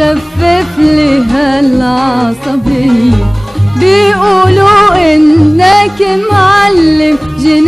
خفف لي هالعصبية. بيقولوا إنك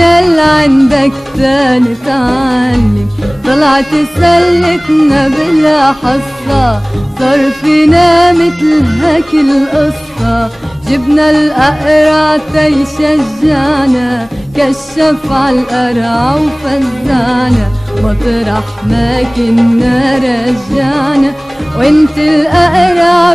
جينا لعندك تنتعلم طلعت سلتنا بلا حصة. صار فينا مثل هيك القصة جبنا الأقرع تيشجعنا كشف عالقرع وفزعنا. مطرح ما كنا رجعنا. وانت الأقرع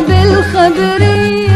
بالخبرية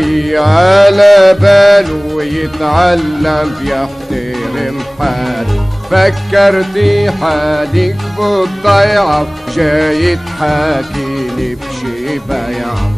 جاي على باله يتعلم يحترم حاله فكرتي حالك بالضيعة جاي تحاكيني بشي بيعة.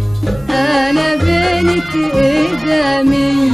أنا بنت إدمية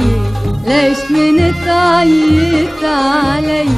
ليش من تعيط علي؟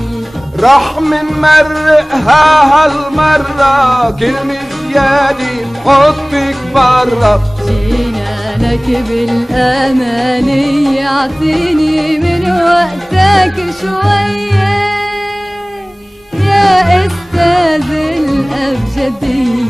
رح منمرقها هالمرة كلمة زيادة تحطك برا. جينا لك بالأماني أعطيني من وقتك شوية. يا أستاذ الأبجدية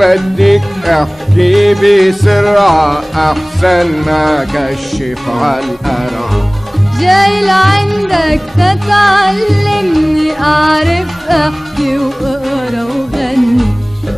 بدك احكي بسرعة احسن ما كشف عالقرع جاي لعندك تتعلمني أعرف أحكي وأقرأ وغني.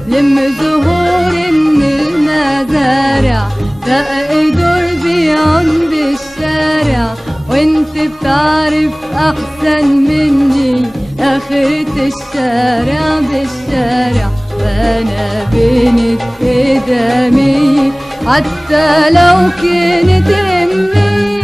لم زهور من المزارع دقق دربيعن بالشارع. وانت بتعرف أحسن مني آخرة الشارع بالشارع. وأنا بنت إدمية حتى لو كنت أمية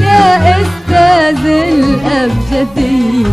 يا أستاذ الأبجدية